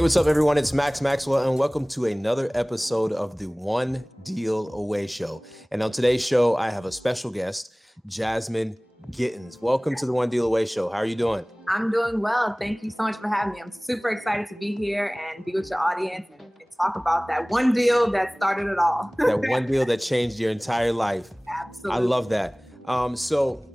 Hey, what's up, everyone? It's Max Maxwell, and welcome to another episode of the One Deal Away Show. And on today's show, I have a special guest, Jazmine Gittens. Welcome to the One Deal Away Show. How are you doing? I'm doing well. Thank you so much for having me. I'm super excited to be here and be with your audience and, and talk about that one deal that started it all. that one deal that changed your entire life. Absolutely. I love that. Um, so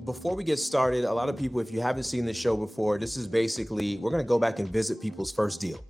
before we get started, a lot of people, if you haven't seen the show before, this is basically we're going to go back and visit people's first deal,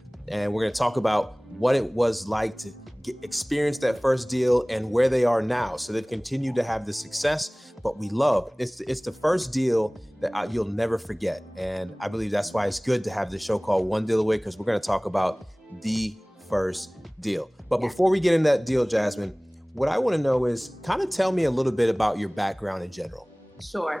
and we're going to talk about what it was like to get, experience that first deal and where they are now. So they've continued to have the success, but we love it's it's the first deal that uh, you'll never forget, and I believe that's why it's good to have the show called One Deal Away because we're going to talk about the first deal. But before we get in that deal, Jazmine what I want to know is kind of tell me a little bit about your background in general. Sure,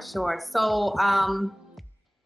sure. So, um,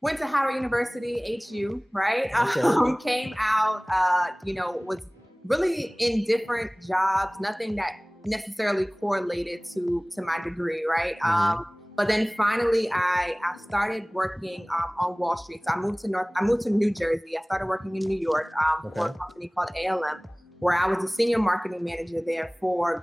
went to Howard University, HU, right? Okay. Um, came out, uh, you know, was really in different jobs, nothing that necessarily correlated to to my degree, right? Mm-hmm. Um, but then finally, I I started working um, on Wall Street. So I moved to North. I moved to New Jersey. I started working in New York um, okay. for a company called ALM where I was a senior marketing manager there for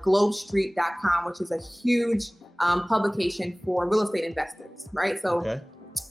globestreet.com, which is a huge um, publication for real estate investors, right? So okay.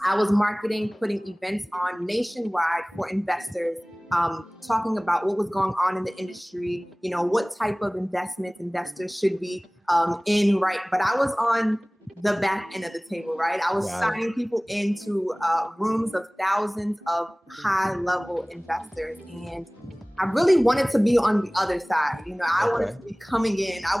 I was marketing, putting events on nationwide for investors, um, talking about what was going on in the industry, you know, what type of investments investors should be um, in, right? But I was on the back end of the table, right? I was wow. signing people into uh, rooms of thousands of high level investors. And I really wanted to be on the other side. You know, I okay. wanted to be coming in, I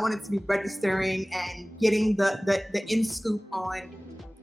wanted to be registering and getting the, the, the in scoop on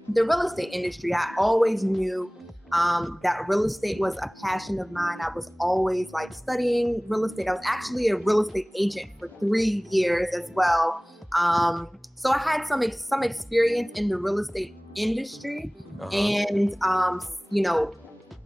the real estate industry. I always knew um, that real estate was a passion of mine. I was always like studying real estate. I was actually a real estate agent for three years as well. Um, so I had some some experience in the real estate industry, uh-huh. and um, you know,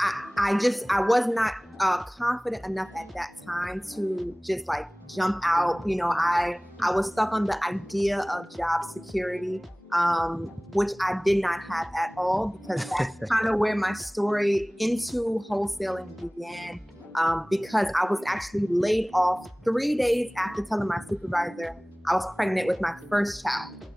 I, I just I was not uh, confident enough at that time to just like jump out. You know, I I was stuck on the idea of job security, um, which I did not have at all because that's kind of where my story into wholesaling began. Um, because I was actually laid off three days after telling my supervisor I was pregnant with my first child.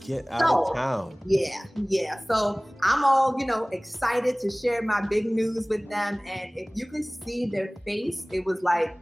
Get out so, of town. Yeah, yeah. So I'm all, you know, excited to share my big news with them. And if you could see their face, it was like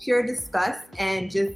pure disgust and just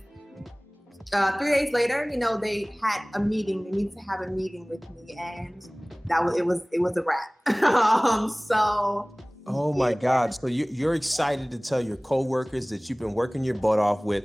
uh, three days later, you know, they had a meeting. They need to have a meeting with me, and that was it. Was it was a wrap? um, so. Oh my yeah. God! So you, you're excited to tell your coworkers that you've been working your butt off with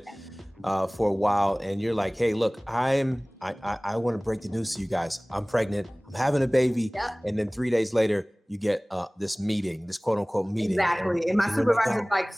uh, for a while and you're like hey look i'm i i, I want to break the news to you guys i'm pregnant i'm having a baby yep. and then three days later you get uh, this meeting this quote unquote meeting exactly and, and my supervisor's like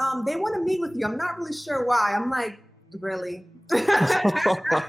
um, they want to meet with you i'm not really sure why i'm like really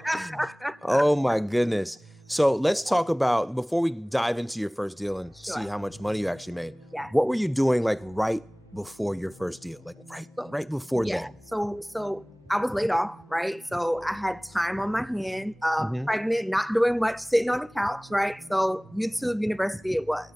oh my goodness so let's talk about before we dive into your first deal and sure. see how much money you actually made yes. what were you doing like right before your first deal like right right before yeah. that so so I was laid off, right? So I had time on my hand, uh, mm-hmm. pregnant, not doing much, sitting on the couch, right? So YouTube University it was.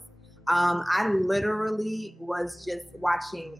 Um, I literally was just watching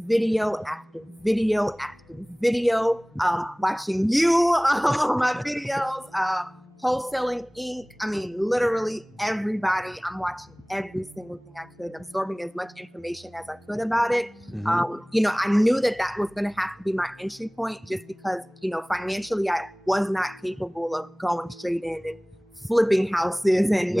video after video after video, um, watching you um, on my videos. Uh, Wholesaling Inc. I mean, literally everybody. I'm watching every single thing I could, absorbing as much information as I could about it. Mm-hmm. Um, you know, I knew that that was going to have to be my entry point just because, you know, financially I was not capable of going straight in and flipping houses and, yeah.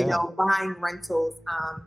you know, buying rentals. Um,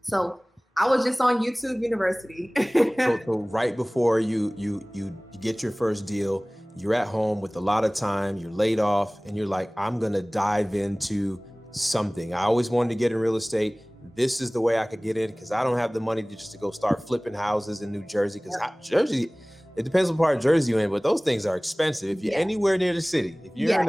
so I was just on YouTube University. so, so right before you you you get your first deal, you're at home with a lot of time, you're laid off, and you're like, I'm gonna dive into something. I always wanted to get in real estate. This is the way I could get in because I don't have the money to just to go start flipping houses in New Jersey. Because Jersey, it depends on part of Jersey you're in, but those things are expensive. If you're anywhere near the city, if you're yes, in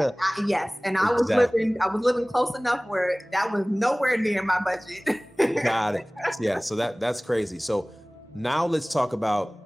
a I, yes, and I was living, I was living close enough where that was nowhere near my budget. Got it. Yeah, so that that's crazy. So now let's talk about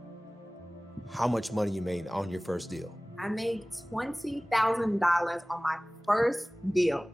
how much money you made on your first deal. I made twenty thousand dollars on my first deal.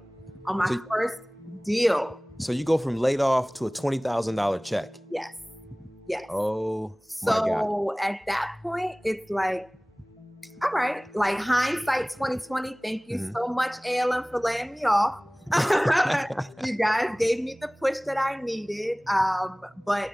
On my so, first deal. So you go from laid off to a twenty thousand dollar check. Yes. Yes. Oh. So at that point, it's like, all right, like hindsight 2020. Thank you mm-hmm. so much, ALM, for laying me off. you guys gave me the push that I needed. Um, but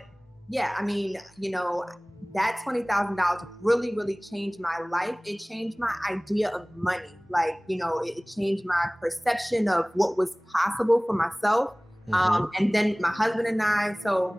yeah, I mean, you know, that $20,000 really, really changed my life. It changed my idea of money. Like, you know, it, it changed my perception of what was possible for myself. Mm-hmm. Um, and then my husband and I, so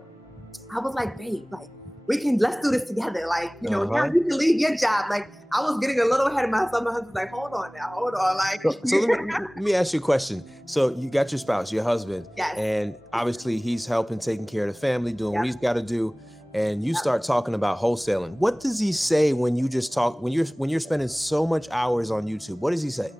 I was like, babe, like, we can let's do this together. Like, you know, uh-huh. now you can leave your job. Like, I was getting a little ahead of myself. My husband's like, hold on now, hold on. Like, so, so let, me, let, me, ask you a question. So you got your spouse, your husband, yes. and obviously he's helping taking care of the family, doing yep. what he's got to do and you start talking about wholesaling what does he say when you just talk when you're when you're spending so much hours on youtube what does he say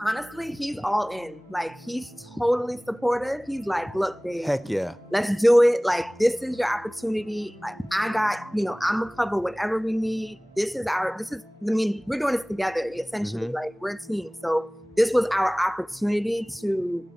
honestly he's all in. Like he's totally supportive. He's like look babe heck yeah. let's do it. Like this is your opportunity. Like i got you know i'm gonna cover whatever we need. This is our this is i mean we're doing this together essentially. Mm-hmm. like we're a team. So this was our opportunity to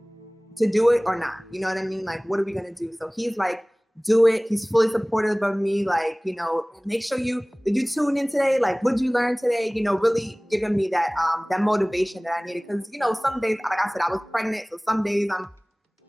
to do it or not. You know what i mean? Like what are we gonna do? So he's like do it. He's fully supportive of me. Like, you know, make sure you did you tune in today? Like, what did you learn today? You know, really giving me that um that motivation that I needed. Cause you know, some days, like I said, I was pregnant, so some days I'm,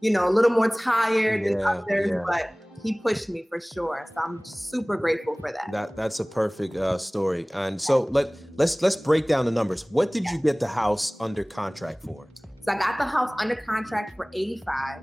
you know, a little more tired yeah, than others, yeah. but he pushed me for sure. So I'm super grateful for that. That that's a perfect uh, story. And so let let's let's break down the numbers. What did you get the house under contract for? So I got the house under contract for 85.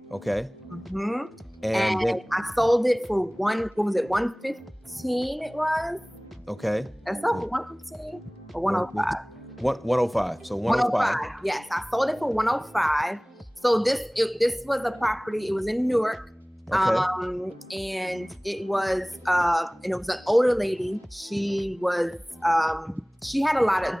Okay. Mm-hmm. And, and I sold it for one. What was it? One fifteen. It was. Okay. Sold for one fifteen or one oh five. One one hundred five. So one hundred five. Yes, I sold it for one hundred five. So this it, this was a property. It was in Newark. Okay. Um, and it was uh, and it was an older lady. She was um, she had a lot of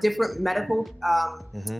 different medical um, mm-hmm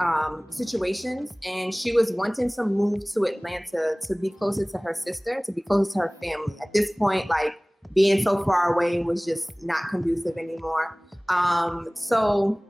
um, situations, and she was wanting to move to Atlanta to be closer to her sister, to be closer to her family. At this point, like being so far away was just not conducive anymore. Um, so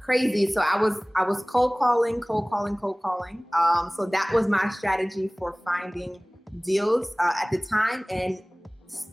crazy. So I was I was cold calling, cold calling, cold calling. Um, so that was my strategy for finding deals uh, at the time, and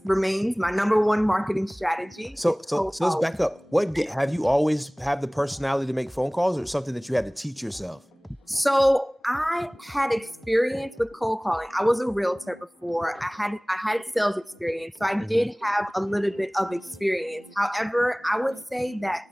remains my number one marketing strategy. So, so, so let's back up. What have you always have the personality to make phone calls, or something that you had to teach yourself? So I had experience with cold calling. I was a realtor before. I had I had sales experience, so I mm-hmm. did have a little bit of experience. However, I would say that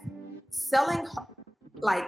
selling like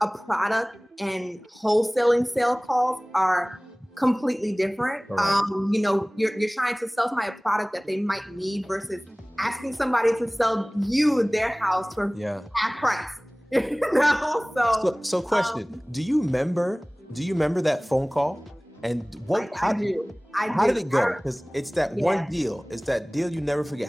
a product and wholesaling sale calls are completely different. Right. Um, you know, you're, you're trying to sell somebody a product that they might need versus asking somebody to sell you their house for yeah. half price. you know, so, so, so question: um, Do you remember? Do you remember that phone call? And what? I, how, I do. I how do. did it go? Because it's that yeah. one deal. It's that deal you never forget.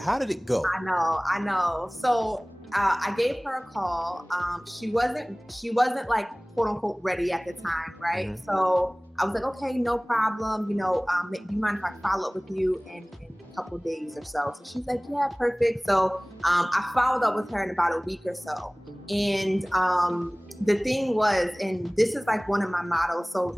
How did it go? I know. I know. So uh, I gave her a call. Um, she wasn't. She wasn't like quote unquote ready at the time, right? Mm-hmm. So I was like, okay, no problem. You know, um, do you mind if I follow up with you in, in a couple days or so? So she's like, yeah, perfect. So um, I followed up with her in about a week or so. And um, the thing was, and this is like one of my models. So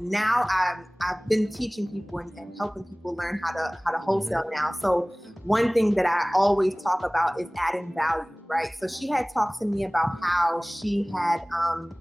now I've, I've been teaching people and, and helping people learn how to how to wholesale mm-hmm. now. So one thing that I always talk about is adding value, right? So she had talked to me about how she had um,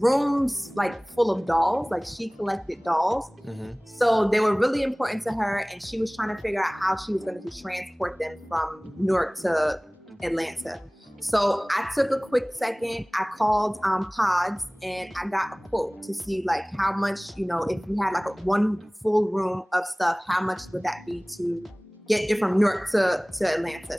rooms like full of dolls like she collected dolls mm-hmm. so they were really important to her and she was trying to figure out how she was going to transport them from newark to atlanta so i took a quick second i called um, pods and i got a quote to see like how much you know if you had like a one full room of stuff how much would that be to get it from newark to, to atlanta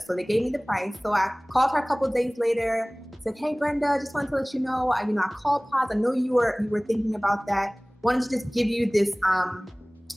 so they gave me the price so i called her a couple days later said, "Hey, Brenda, just wanted to let you know, I, you know, I called PODS. I know you were you were thinking about that. Wanted to just give you this, um,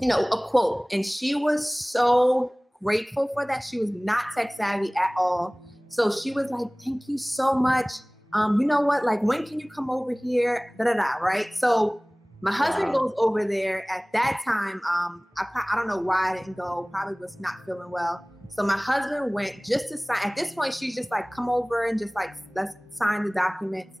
you know, a quote." And she was so grateful for that. She was not tech savvy at all, so she was like, "Thank you so much. Um, you know what? Like, when can you come over here? Da da da. Right? So." My husband wow. goes over there at that time. Um, I, I don't know why I didn't go. Probably was not feeling well. So my husband went just to sign. At this point, she's just like, come over and just like, let's sign the documents.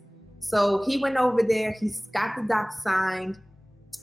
So he went over there, he got the doc signed.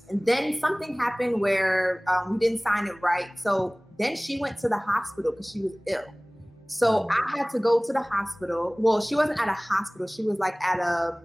And then something happened where um, we didn't sign it right. So then she went to the hospital because she was ill. So I had to go to the hospital. Well, she wasn't at a hospital. She was like at a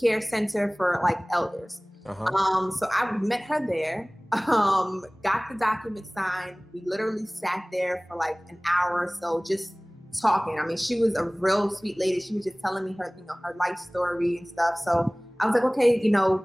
care center for like elders. Uh-huh. Um, so I met her there, um, got the document signed. We literally sat there for like an hour or so, just talking. I mean, she was a real sweet lady. She was just telling me her, you know, her life story and stuff. So I was like, okay, you know,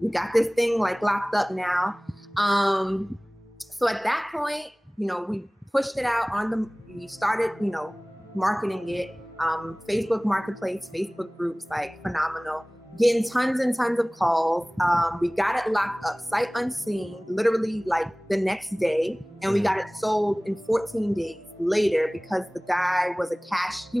we got this thing like locked up now. Um, so at that point, you know, we pushed it out on the, we started, you know, marketing it. Um, Facebook Marketplace, Facebook groups, like phenomenal. Getting tons and tons of calls. Um, we got it locked up, sight unseen, literally like the next day, and we mm. got it sold in 14 days later because the guy was a cash. He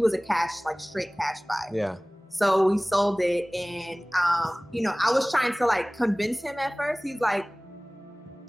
was a cash, like straight cash buy. Yeah. So we sold it, and um, you know, I was trying to like convince him at first. He's like,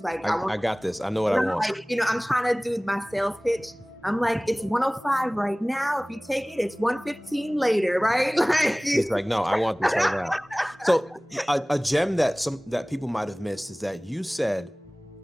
like I, I, want, I got this. I know what I want. Like, you know, I'm trying to do my sales pitch. I'm like, it's 105 right now. If you take it, it's 115 later, right? Like he's like, no, I want this right now. So a, a gem that some that people might have missed is that you said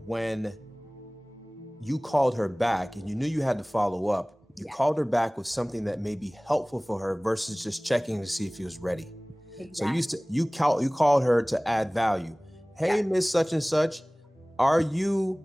when you called her back and you knew you had to follow up, you yeah. called her back with something that may be helpful for her versus just checking to see if she was ready. Exactly. So you you call you called her to add value. Hey, yeah. Miss Such and Such, are you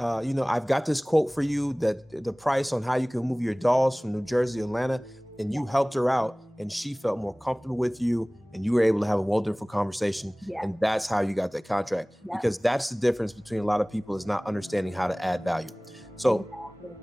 uh, you know, I've got this quote for you that the price on how you can move your dolls from New Jersey, Atlanta, and you helped her out, and she felt more comfortable with you, and you were able to have a well different conversation, yeah. and that's how you got that contract. Yeah. Because that's the difference between a lot of people is not understanding how to add value. So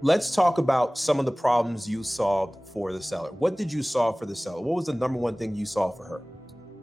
let's talk about some of the problems you solved for the seller. What did you solve for the seller? What was the number one thing you solved for her?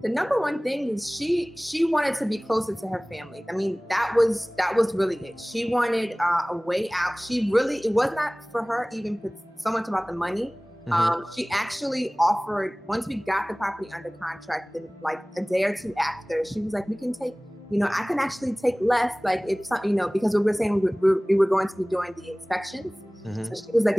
The number one thing is she she wanted to be closer to her family. I mean, that was that was really it. She wanted uh, a way out. She really it was not for her even so much about the money. Mm-hmm. Um, she actually offered once we got the property under contract, then like a day or two after, she was like, "We can take, you know, I can actually take less, like if something, you know, because we were saying we were, we were going to be doing the inspections." Mm-hmm. So she was like,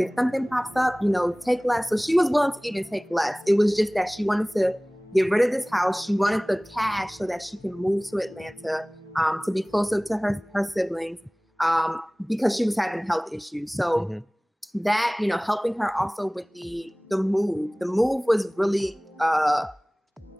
"If something pops up, you know, take less." So she was willing to even take less. It was just that she wanted to get rid of this house. She wanted the cash so that she can move to Atlanta um, to be closer to her her siblings um, because she was having health issues. So mm-hmm. that you know, helping her also with the the move. The move was really uh,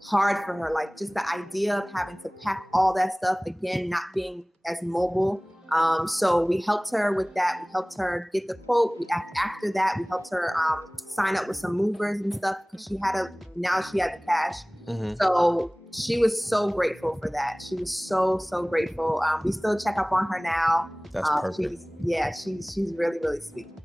hard for her. Like just the idea of having to pack all that stuff again, not being as mobile. Um, so we helped her with that. We helped her get the quote. We after that, we helped her um, sign up with some movers and stuff because she had a now she had the cash. Mm-hmm. So she was so grateful for that. She was so so grateful. Um, we still check up on her now. That's um, perfect. She's, yeah, she's she's really really sweet.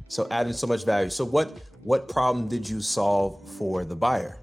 So adding so much value. So what what problem did you solve for the buyer?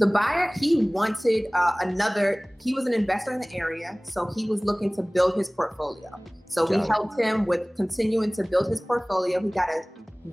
The buyer he wanted uh, another he was an investor in the area so he was looking to build his portfolio. So got we it. helped him with continuing to build his portfolio. He got a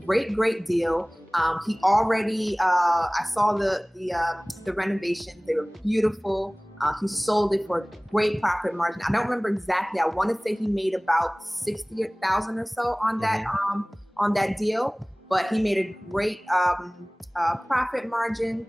great great deal. Um, he already uh, i saw the the uh, the renovations. They were beautiful. Uh, he sold it for a great profit margin. I don't remember exactly. I want to say he made about 60000 or so on that mm-hmm. um, on that deal but he made a great um, uh, profit margin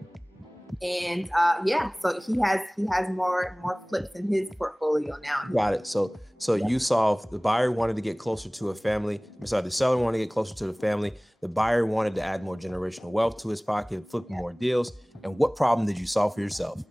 and uh, yeah, so he has he has more more flips in his portfolio now. Got it. So so yeah. you solved the buyer wanted to get closer to a family. I'm sorry, the seller wanted to get closer to the family. The buyer wanted to add more generational wealth to his pocket, flip yeah. more deals. And what problem did you solve for yourself?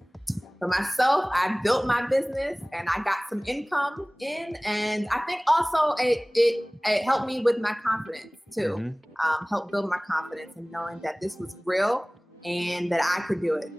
For myself, I built my business and I got some income in, and I think also it it, it helped me with my confidence too. Mm-hmm. Um, helped build my confidence and knowing that this was real and that I could do it.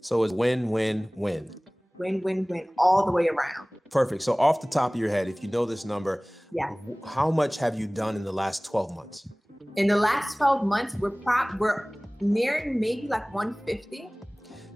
So it's win, win, win. Win, win, win, all the way around. Perfect. So off the top of your head, if you know this number, yeah. how much have you done in the last 12 months? In the last 12 months, we're prop we're nearing maybe like 150.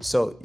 So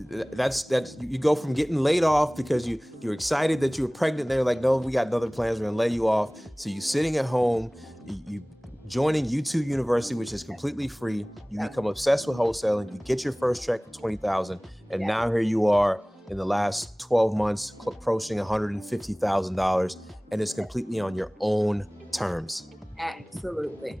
that's that's you go from getting laid off because you you're excited that you were pregnant. They're like, no, we got other plans. We're gonna lay you off. So you're sitting at home, you, you joining YouTube University, which is completely free. You become obsessed with wholesaling. You get your first check for twenty thousand, and now here you are in the last twelve months, approaching one hundred and fifty thousand dollars, and it's completely on your own terms. Absolutely.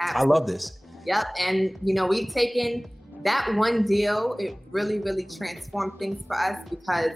Absolutely. I love this. Yep, and you know we've taken that one deal. It really, really transformed things for us because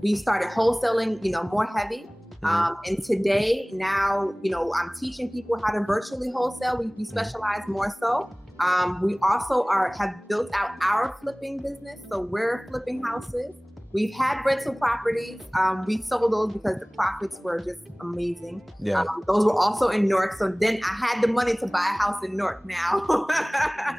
we started wholesaling, you know, more heavy Mm-hmm. Um, and today, now, you know, I'm teaching people how to virtually wholesale. We, we mm-hmm. specialize more so. Um, we also are have built out our flipping business. So we're flipping houses. We've had rental properties. Um, we sold those because the profits were just amazing. Yeah. Um, those were also in Newark. So then I had the money to buy a house in Newark now.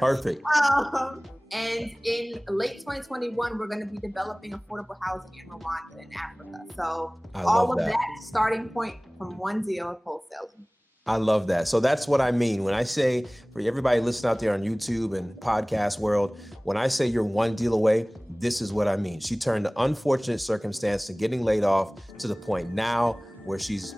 Perfect. Um, and in late 2021, we're going to be developing affordable housing in Rwanda in Africa. So I all of that. that starting point from one deal of wholesaling. I love that. So that's what I mean when I say for everybody listening out there on YouTube and podcast world, when I say you're one deal away, this is what I mean. She turned the unfortunate circumstance to getting laid off to the point now where she's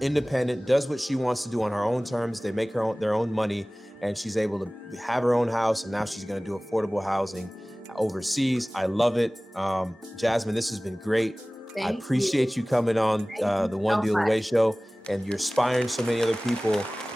independent, does what she wants to do on her own terms. They make her own, their own money, and she's able to have her own house. And now she's going to do affordable housing overseas. I love it. Um, Jazmine, this has been great. Thank I appreciate you, you coming on uh, the One so Deal much. Away show and you're inspiring so many other people.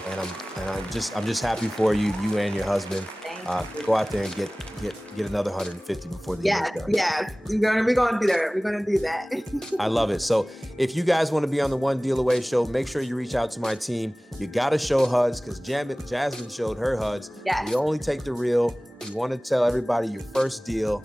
And I'm and I'm just I'm just happy for you, you and your husband. Uh, go out there and get get get another 150 before the year's done. Yes, we're gonna we're gonna do that. We're gonna do that. I love it. So if you guys want to be on the One Deal Away show, make sure you reach out to my team. You gotta show HUDs because Jazmine showed her HUDs. Yes. We only take the real. We want to tell everybody your first deal.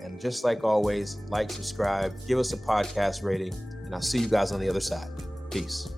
And just like always, like, subscribe, give us a podcast rating, and I'll see you guys on the other side. Peace.